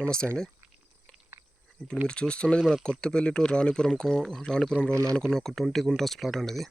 నమస్తే అండి. ఇప్పుడు మీరు చూస్తున్నది మన కొత్తపల్లి టు రాణిపురం రాణిపురం రోడ్ అనుకున్న ఒక ట్వంటీ గుంటాస్ ప్లాట్ అండి ఇది.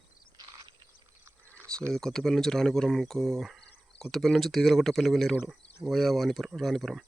సో ఇది కొత్తపల్లి నుంచి రాణిపురంకు కొత్తపల్లి నుంచి తీగలగుట్టపల్లి వెళ్ళే రోడ్ ఓయా వాణిపురం రాణిపురం.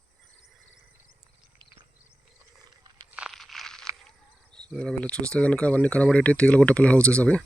సో ఇలా వీళ్ళు చూస్తే కనుక అవన్నీ కనబడేటి తీగలగుట్టపల్లి హౌసెస్ అవి.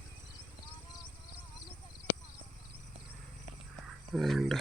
అండ్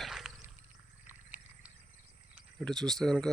ఇటు చూస్తే కనుక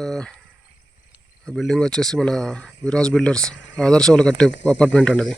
ఆ బిల్డింగ్ వచ్చేసి మన విరాజ్ బిల్డర్స్ ఆదర్శ వాళ్ళు కట్టే అపార్ట్మెంట్ అండి అది.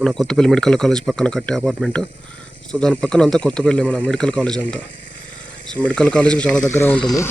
మన కొత్తపల్లి మెడికల్ కాలేజ్ పక్కన కట్టే అపార్ట్మెంట్. సో దాని పక్కన అంతా కొత్తపల్లి మన మెడికల్ కాలేజ్ అంతా. సో మెడికల్ కాలేజ్కి చాలా దగ్గర ఉంటుంది.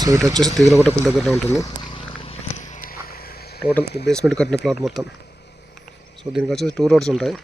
సో ఇటు వచ్చేసి తీగలగుట్టపల్లి దగ్గర ఉంటుంది. టోటల్ బేస్మెంట్ కట్టిన ప్లాట్ మొత్తం. సో దీనికి వచ్చేసి టూ రోడ్స్ ఉంటాయి.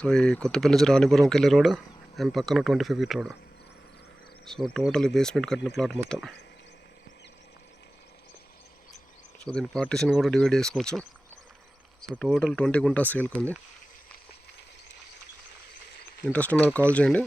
సో ఈ కొత్తపల్లి నుంచి రాణిపురంకి వెళ్ళే రోడ్ అండ్ పక్కన twenty five feet road so total basement కట్టిన ప్లాట్ మొత్తం. సో దీని పార్టీషన్ కూడా డివైడ్ చేసుకోవచ్చు. సో టోటల్ ట్వంటీ గుంటా సేల్కి ఉంది ఇంట్రెస్ట్ ఉన్న కాల్ చేయండి.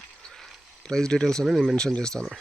ప్రైస్ డీటెయిల్స్ అని నేను మెన్షన్ చేస్తాను.